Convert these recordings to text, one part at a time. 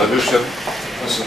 Abi hoş geldin. Nasılsın?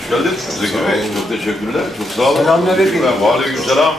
Hoş geldin. Zeki Bey, çok teşekkürler. Çok sağ olun. Selamünaleyküm. Teşekkürler. Aleyküm selam.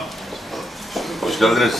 Hoş geldiniz.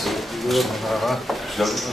Hoş geldiniz. Nasılsın?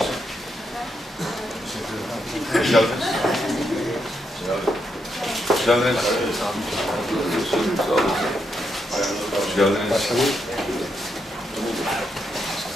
Hoş geldiniz. Hoş geldiniz. Sağ olun. Hoş geldiniz.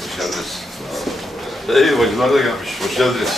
Hoş geldiniz. Ey bacılar da gelmiş. Hoş geldiniz.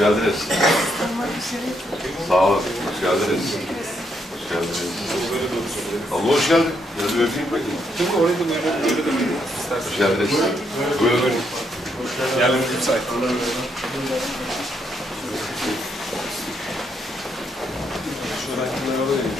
Geldiniz. Sağ olun. Hoş geldiniz. Hoş geldiniz. Allah hoş geldin. Gel bir öpeyim bakayım. Şimdi orayı da böyle, böyle de böyle. Hoş geldiniz. Buyurun. Müsait. Şuradan kenara alayım.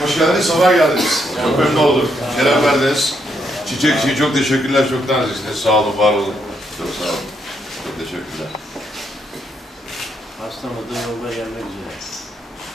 Hoş geldiniz, sabah geldiniz. Çok memnun oldum. Şeref verdiniz. Çiçek için çok teşekkürler, çok naziksiniz. Sağ olun, var olun. Çok sağ olun. Çok teşekkürler. Hastamız da yolda gelmek üzere.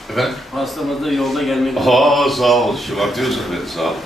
Efendim? Hastamız da yolda gelmek üzere. Aa, sağ olun. Şımartıyorsun beni, sağ olun.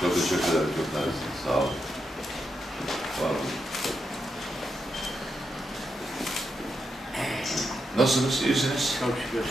Çok teşekkürler, çok naziksiniz. Sağ olun. Var olun. Nasılsınız? İyisiniz? Çok şükür.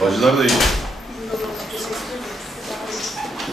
Bacılar da iyi.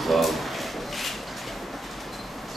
Sağ olun.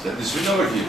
Senin ismin ne bakayım?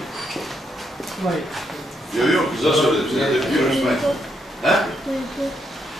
Yok yok, kıza söyledim. Seni de biliyorum ben. He?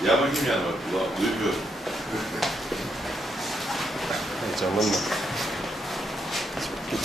Ya bakayım yani bak, kulağı duymuyorum. Heyecanlanma.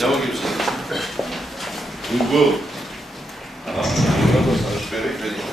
Ne bakayım sana? Duygu. Anam, börek vereyim.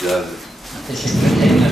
Geldi. Teşekkür ederim.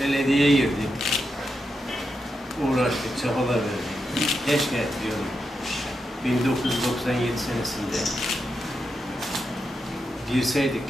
Belediyeye girdik. Uğraştık, çabalar verdik. Keşke diyorum. 1997 senesinde girseydik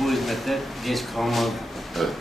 bu hizmete geç kalmazdık. Evet,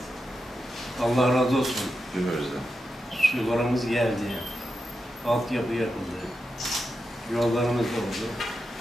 Allah razı olsun. Gümrüz'den. Sularımız geldi. Altyapı yapıldı. Yollarımız da oldu.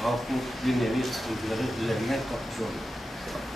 Halkın bir nevi sıkıntıları üzerinden kapmış oldu.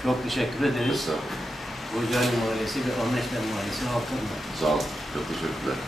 Çok teşekkür ederiz. Kocaeli Mahallesi ve Ahmetler Mahallesi halkına. Sağ olun. Çok teşekkürler.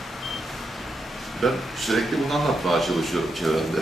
Ben sürekli bunu anlatmaya çalışıyorum çevremde.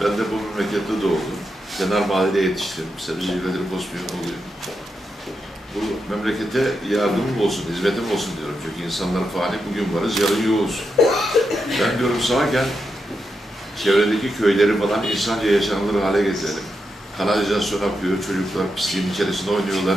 Ben de bu memlekette doğdum. Kenar mahallede yetiştim. Sebzecilerin bozmuyor oluyor. Bu memlekete yardımım olsun, hizmetim olsun diyorum. Çünkü insanlar fani bugün varız, yarın yoğuz. Ben diyorum sağken çevredeki köyleri falan insanca yaşanılır hale getirelim. Kanalizasyon akıyor, çocuklar pisliğin içerisinde oynuyorlar.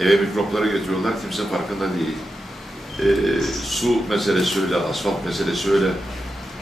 Eve mikropları götürüyorlar, kimse farkında değil. Ee, su meselesi öyle, asfalt meselesi öyle.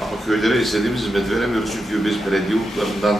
Ama köylere istediğimiz hizmet veremiyoruz çünkü biz belediye hukuklarından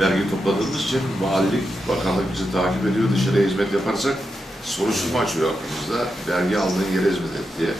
vergi topladığımız için valilik, bakanlık bizi takip ediyor. Dışarıya hizmet yaparsak soruşturma açıyor aklımızda. Vergi aldığın yere hizmet et diye.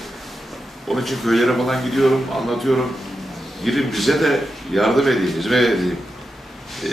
Onun için köylere falan gidiyorum, anlatıyorum. Girin bize de yardım edeyim, hizmet edeyim. Ee,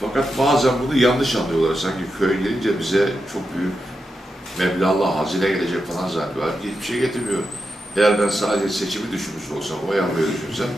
fakat bazen bunu yanlış anlıyorlar. Sanki köye gelince bize çok büyük meblağlı hazine gelecek falan zannediyorlar. Hiçbir şey getirmiyor. Eğer ben sadece seçimi düşünmüş olsam, oy almayı düşünsem,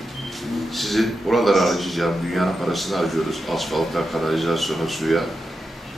sizin oralara harcayacağım, dünyanın parasını harcıyoruz, asfalta, kanalizasyona, suya.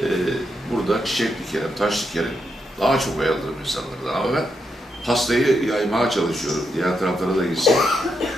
Ee, burada çiçek dikerim, taş dikerim. Daha çok oy alırım insanlardan. Ama ben pastayı yaymaya çalışıyorum. Diğer taraflara da gitsin.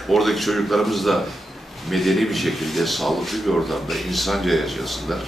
Oradaki çocuklarımız da medeni bir şekilde, sağlıklı bir ortamda insanca yaşasınlar.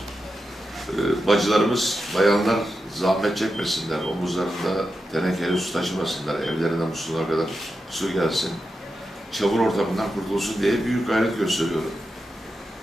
Ee, bacılarımız, bayanlar zahmet çekmesinler, omuzlarında tenekeli su taşımasınlar, evlerine musluğa kadar su gelsin, çamur ortamından kurtulsun diye büyük gayret gösteriyorum.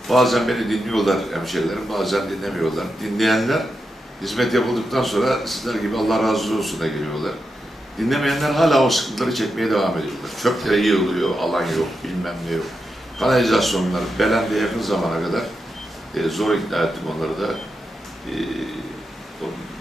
Bazen beni dinliyorlar hemşerilerim, bazen dinlemiyorlar. Dinleyenler hizmet yapıldıktan sonra sizler gibi Allah razı olsun da geliyorlar. Dinlemeyenler hala o sıkıntıları çekmeye devam ediyorlar. Çöplere yığılıyor, alan yok, bilmem ne yok. Kanalizasyonlar, Belen'de yakın zamana kadar e, zor ikna ettim onları da. E,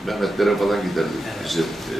Mehmetlere falan giderdik bizim e,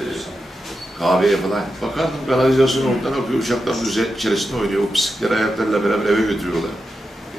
kahveye falan. Bakardım kanalizasyon oradan akıyor, uçakların içerisinde oynuyor. O pislikleri ayaklarıyla beraber eve götürüyorlar.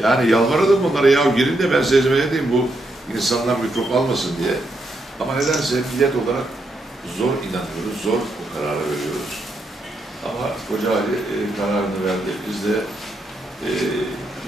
Yani yalvarırdım onlara ya girin de ben size hizmet edeyim bu insanlar mikrop almasın diye. Ama nedense millet olarak zor inanıyoruz, zor bu kararı veriyoruz. Ama Koca Ali e, kararını verdi. Biz de e,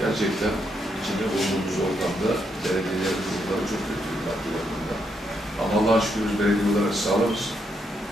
gerçekten içinde bulunduğumuz ortamda belediyelerin durumları çok kötü bakımdan. Ama Allah'a şükür belediye olarak sağlamız.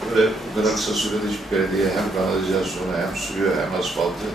Böyle bu kadar kısa sürede hiçbir belediye hem kanalizasyonu hem suyu hem asfaltı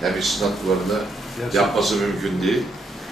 hem istinatlarını yapması mümkün değil.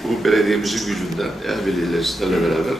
Bu belediyemizin gücünden el birliğiyle sizlerle beraber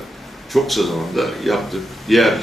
çok kısa zamanda yaptık. Diğer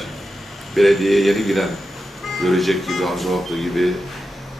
belediyeye yeni giren Görecek gibi, Hamzavaplı gibi,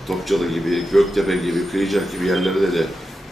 Topçalı gibi, Göktepe gibi, Kıyıcak gibi yerlerde de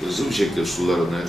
hızlı bir şekilde sularını,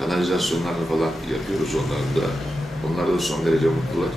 kanalizasyonlarını falan yapıyoruz onların da. Onlar da son derece mutlular.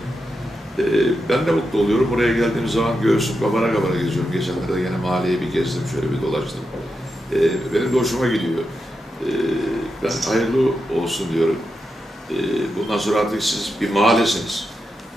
Ee, ben de mutlu oluyorum. Buraya geldiğim zaman göğsüm kabara kabara geziyorum. Geçenlerde yine mahalleyi bir gezdim, şöyle bir dolaştım. Ee, benim de hoşuma gidiyor. Ee, ben hayırlı olsun diyorum. Ee, bundan sonra artık siz bir mahallesiniz.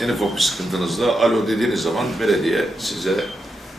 En ufak bir sıkıntınızda alo dediğiniz zaman belediye size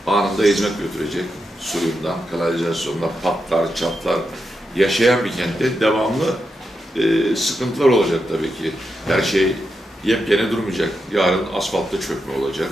anında hizmet götürecek. Suyundan, kanalizasyondan, patlar, çatlar. Yaşayan bir kentte devamlı e, sıkıntılar olacak tabii ki. Her şey yepyeni durmayacak. Yarın asfaltta çökme olacak.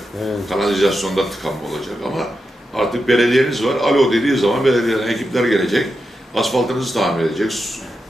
Kanalizasyonda tıkanma olacak ama artık belediyeniz var. Alo dediği zaman belediyeden ekipler gelecek. Asfaltınızı tamir edecek.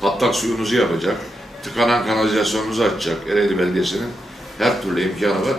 Patlak suyunuzu yapacak. Tıkanan kanalizasyonunuzu açacak. Ereğli Belediyesi'nin her türlü imkanı var.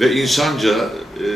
Ve insanca, e,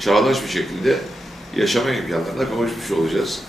çağdaş bir şekilde yaşama imkanlarına kavuşmuş olacağız.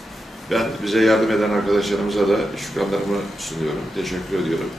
Ben bize yardım eden arkadaşlarımıza da şükranlarımı sunuyorum. Teşekkür ediyorum.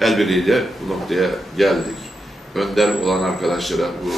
El birliğiyle bu noktaya geldik. Önder olan arkadaşlara bu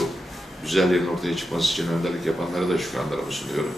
güzelliğin ortaya çıkması için önderlik yapanlara da şükranlarımı sunuyorum.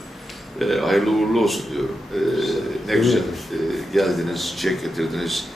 Ee, hayırlı uğurlu olsun diyorum. Ee, ne güzel e, geldiniz, çiçek getirdiniz.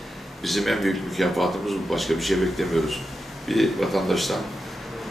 Bizim en büyük mükafatımız bu. Başka bir şey beklemiyoruz. Bir vatandaştan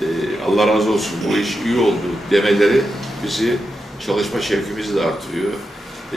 e, Allah razı olsun bu iş iyi oldu demeleri bizi çalışma şevkimizi de artırıyor.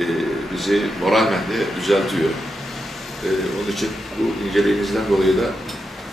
E, bizi moralmen de düzeltiyor. E, onun için bu inceliğinizden dolayı da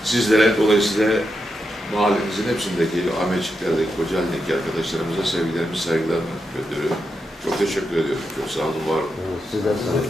sizlere dolayısıyla mahallemizin hepsindeki Ahmetçiklerdeki, Kocaeli'ndeki arkadaşlarımıza sevgilerimi, saygılarımı gönderiyorum. Çok teşekkür ediyorum. Çok sağ olun, var olun. Sizden sağ olun.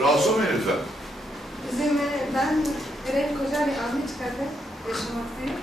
Rahatsız olmayın lütfen. Bizim, e, ben Eren Kocaeli Ahmet Çıkar'da yaşamaktayım.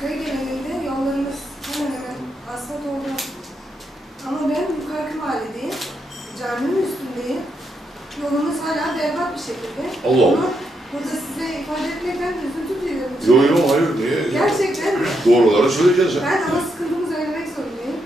Köy genelinde yollarımız hemen hemen asfalt oldu. Ama ben mahalledeyim. Caminin üstündeyim. Yolumuz hala berbat bir şekilde. Allah Allah. Ama burada size ifade etmekten üzüntü duyuyorum. Yo yo hayır niye? Gerçekten Doğruları söyleyeceğiz. ben ana sıkıntımı söylemek zorundayım.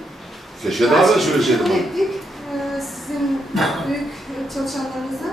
Keşke daha da söyleseydim. Kabul ettik. Ee, sizin büyük çalışanlarınıza.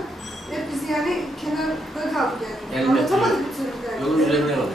Hep biz yani kenarda kaldık yani. Anlatamadık bir türlü. Yolun üzerinde oluyor.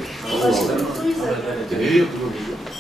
E, Niye yapılıyor bu?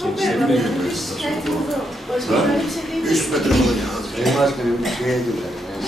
Ha? şey değil. 100 metre falan ya. Sayın Başkanım bir. Yani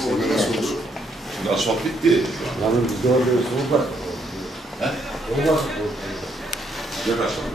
Orada size- nasıl olur? Şimdi asfalt bitti. Yalnız biz doğru diyoruz. Soğuk var. He? Yok asfalt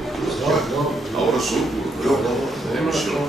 olur. Ha orası soğuk. Yok. Hem bir şey yok.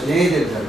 Seneye dediler.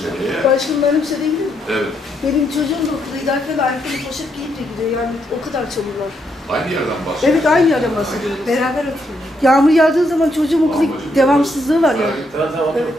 Seneye. Başkanım ben şey değil mi? Evet. Benim çocuğum da okula giderken ayakkabı poşet giyip de gidiyor. Yani o kadar çamurlar. Aynı yerden bahsediyor. Evet aynı yerden bahsediyoruz. Beraber oturuyoruz. Yağmur yağdığı zaman çocuğum okula Babacığım, devamsızlığı var yani. etme. Evet.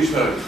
Hiç merak etme.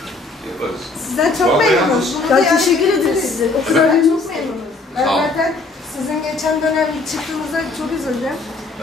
Yaparız. Sizden çok Vallahi memnunum. yalnız- Ya teşekkür ederiz belirtiriz. size. O Ben kadar çok memnunum. Ben Sağ ol. zaten sizin geçen dönem çıktığınızda çok üzüldüm.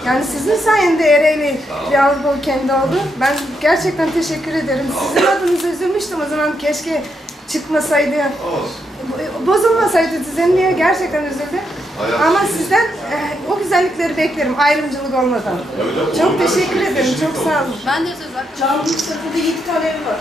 Yani sizin sayende Ereğli Sağ ol. bir Avrupa kendi oldu. Ben gerçekten teşekkür ederim. Sizin adınıza üzülmüştüm o zaman keşke çıkmasaydı. Olsun. Bozulmasaydı düzen diye gerçekten üzüldüm. Hayat Ama şey- sizden e, o güzellikleri beklerim ayrımcılık olmadan. Evet, Çok teşekkür ederim. Çok sağ olun. Ben de söz hakkı. Caminin sırtında yedi tane ev var.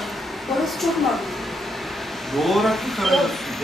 Orası çok makul. Yol olarak mı kanalizasyon?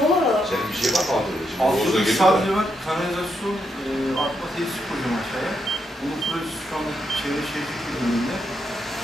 Yol oralar. Senin bir şey var mı Anadolu'da? Şimdi Oğuz'da Altyapı geliyor sadece var. Kanalizasyon, e, artma tesisi koyacağım aşağıya. Bunun projesi şu an çevre şehircilik bölümünde.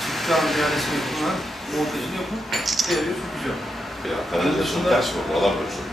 Çıktı an ihalesi yapılan montajını yapıp devreye sokacağım. Ya kanalizasyon ters var. Alamıyorsun.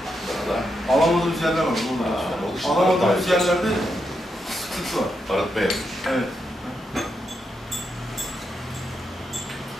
Alamadığımız yerler var burada. Ha, Alamadığımız yerlerde sıkıntı var. Arıtma yapmış. Evet.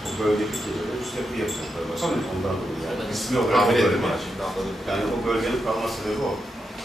O bölgedeki üst yapı yapacaklar. Tabii. Ondan dolayı yani. İsmi o ettim bölge. ha. Şimdi anladım. Yani o bölgenin kalma sebebi o.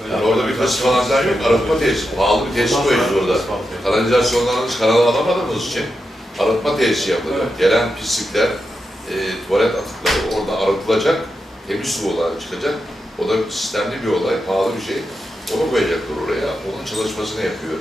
Öyle Yani orada bir kasıt falan yok. Arıtma tesisi. Pahalı bir tesis koyuyoruz orada. Kanalizasyonlarınız kanala alamadığımız için arıtma tesisi yapılacak. Evet. Gelen pislikler, e, tuvalet atıkları orada arıtılacak. Temiz su olarak çıkacak. O da sistemli bir olay, pahalı bir şey. Onu koyacaklar oraya. Onun çalışmasını yapıyor.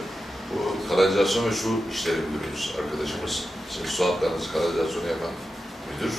Bu kanalizasyon ve su işleri müdürümüz, arkadaşımız. Sizin su hatlarınızı kanalizasyonu yapan müdür.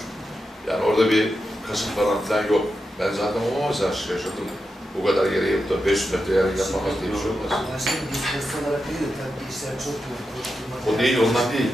Yani orada bir kasıt falan filan yok. Ben zaten olmamasına şaşırdım. Bu kadar yere da 500 metre yer yapmamak diye bir şey olmaz. Başkanım biz hasta olarak değil de tabii işler çok yoğun. O değil, ondan değil.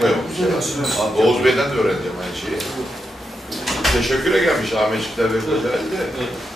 Koyamamış herhalde. Oğuz Bey'den de öğreneceğim aynı şeyi. Teşekküre gelmiş Ahmetçikler ve Kocaeli'de.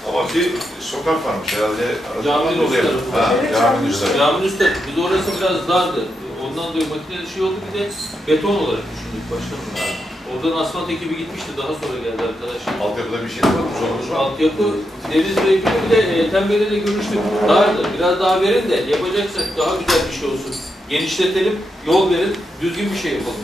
Ama bir sokak varmış herhalde. Caminin üstü. Ha, caminin üstü. Caminin üstü. Biz orası biraz dardı. Ondan dolayı makineli şey oldu bir de beton olarak düşündük başkanım. Oradan asfalt ekibi gitmişti. Daha sonra geldi arkadaşlar. Altyapıda bir şey var mı? Sorunuz var? Altyapı Deniz Bey bir de e, Tembel'e de görüştük. Dardı. Biraz daha verin de yapacaksak daha güzel bir şey olsun. Genişletelim, yol verin, düzgün bir şey yapalım.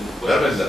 Vermediler.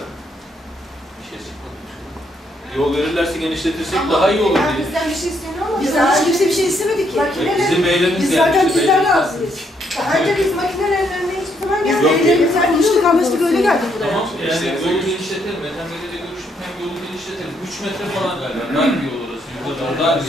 Şey. Yol verirlerse genişletirsek daha iyi olur diye. bizden bir şey istemiyor ama Bizden hiç kimse bir şey istemedi ki. Makineler, Bizim eylemimiz Biz geldi. zaten bizden razıyız. daha önce biz makinelerin önüne hiçbir zaman Biz gelmedik. evlerimizi konuştuk anlaştık öyle geldik buraya. Tamam, yani yolu genişletelim. Tembel'e de görüştük, hem yolu genişletelim. 3 metre falan galiba. Dar bir yol orası.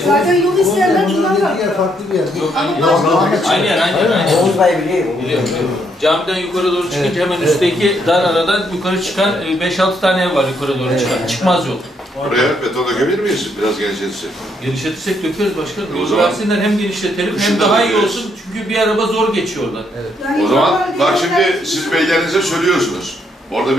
Zaten yolu isteyenler bunlar yer var. farklı bir yer. Yok, Ama aynı başka- Aynı yer, aynı yer. Oğuz Bey biliyor. Biliyorum, biliyorum. Camiden yukarı doğru çıkınca hemen üstteki dar aradan yukarı çıkan e, 5-6 tane ev var yukarı doğru çıkan. Çıkmaz yol. Oraya beton dökebilir miyiz? Biraz genişletirsek. Genişletirsek dökeriz başkanım. O zaman- versinler hem genişletelim hem daha iyi dökeriz. olsun. Çünkü bir araba zor geçiyor oradan. Yani O zaman bak şimdi siz beylerinize söylüyorsunuz. Orada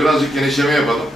birazcık genişleme yapalım.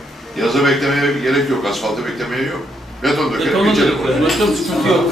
Yazı beklemeye gerek yok, asfaltı beklemeye yok. Beton dökelim, Betonu da geçelim dökeriz. oraya. Başkanım sıkıntı yok.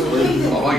Ama ha.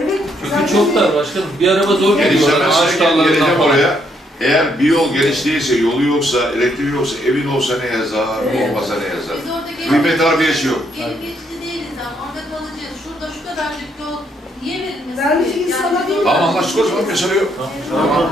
Evet. Çünkü zaten çok dar başkanım. Bir araba zor geçiyor. oradan, Ağaç Genişlemezse dallarından geleceğim falan. oraya. Eğer bir yol geniş değilse, yolu yoksa, elektriği yoksa, evin olsa ne yazar, olmasa ne yazar. Biz orada gelip, Kıymet harbiyesi yok. gelip geçici değiliz ama orada kalacağız. Şurada şu kadarcık yol niye verilmesin? Vermiş ki? insanlar değil mi? Tamam anlaştık o zaman mesele yok. Tamam.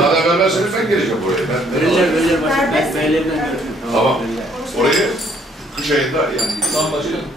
Zaten vermezseniz ben geleceğim buraya. Ben, verirler başkanım. Ben Serbest. beylerden Tamam. Orayı kış ayında yani Tamam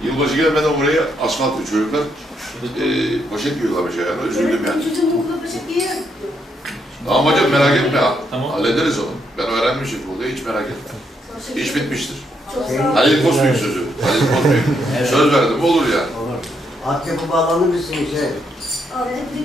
yılbaşı gelmeden oraya asfalt çocuklar e, poşet giyiyorlarmış ayağına. Üzüldüm yani. Çocuğun okula paşa giyer. Tamam hocam merak etme. Tamam. Hallederiz onu. Ben öğrenmişim burada hiç merak etme. İş bitmiştir. Halil Kozbuyuk sözü. Halil Kozbuyuk. Söz verdim olur yani. Altyapı bağlanır mısın şey?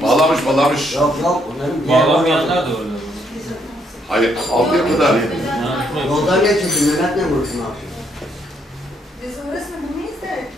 Bağlamış bağlamış. Yok yok Bağlamayanlar da öyle. Hayır altyapıda. Yoldan geçildi Mehmet ne vursun abi? Biz orasını bilmeyiz de.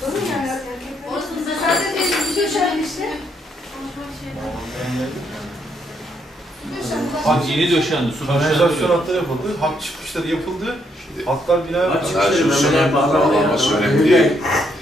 Sorun yani erkekler. Orasını da Sadece bir işte. Şey değil. Döşen. Bak yeni döşendi. Su Kanalizasyon döşendi. hatları yapıldı, hat çıkışları yapıldı. Hatlar bina Hat Her çıkışları önemli. memeler bağlandı ya. Bağlanması önemli değil.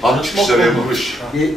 Hat çıkışları yapılmış. Bir,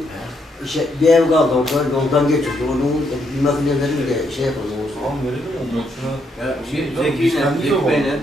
şey, bir ev kaldı orada yoldan geçildi. Onun bir makinelerin de şey yapalım olsun. Tamam verelim ondan sonra. Ya şey, Yok, Zeki ile, de Zeki var. Bey'le,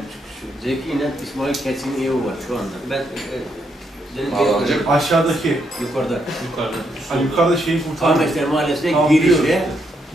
Zeki ile İsmail Kesin'in evi var şu anda. Ben e, Bağlanacak. Aşağıdaki, yukarıda. Yukarıda. hani yukarıda şeyi kurtardık. Ahmetler Mahallesi'ne Tamam, girişte.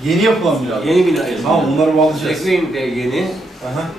Yeni yapılan bina. yeni bina yapıldı. Tamam onları bağlayacağız. Zeki de yeni. Aha.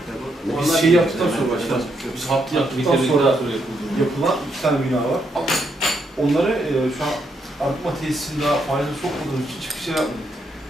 Biz Onlar şey yaptıktan sonra başlayalım. Biz hattı yaptıktan sonra yapılan iki tane bina var. Onları e, şu an arıtma tesisinde daha faaliyete sokmadığımız için çıkışa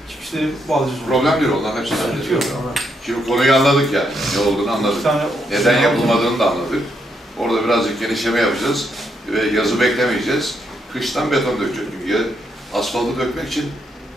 çıkışları bağlayacağız. Problem değil Sıkıntı hallediyoruz. yok. Şimdi konuyu anladık yani. Ne olduğunu anladık. Neden yapılmadığını da anladık. Orada birazcık genişleme yapacağız ve yazı beklemeyeceğiz. Kıştan beton dökecek çünkü asfaltı dökmek için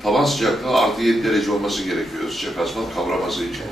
tavan sıcaklığı artı 7 derece olması gerekiyor sıcak asfalt kavraması için.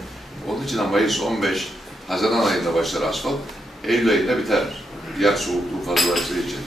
Onun için Mayıs 15, Haziran ayında başlar asfalt, Eylül ayında biter. Yer soğukluğu fazlalaştığı için.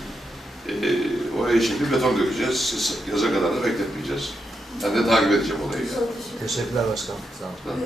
Ee, oraya şimdi beton dökeceğiz, yaza kadar da bekletmeyeceğiz. Ben de takip edeceğim olayı. yani. Teşekkürler başkanım. Sağ olun.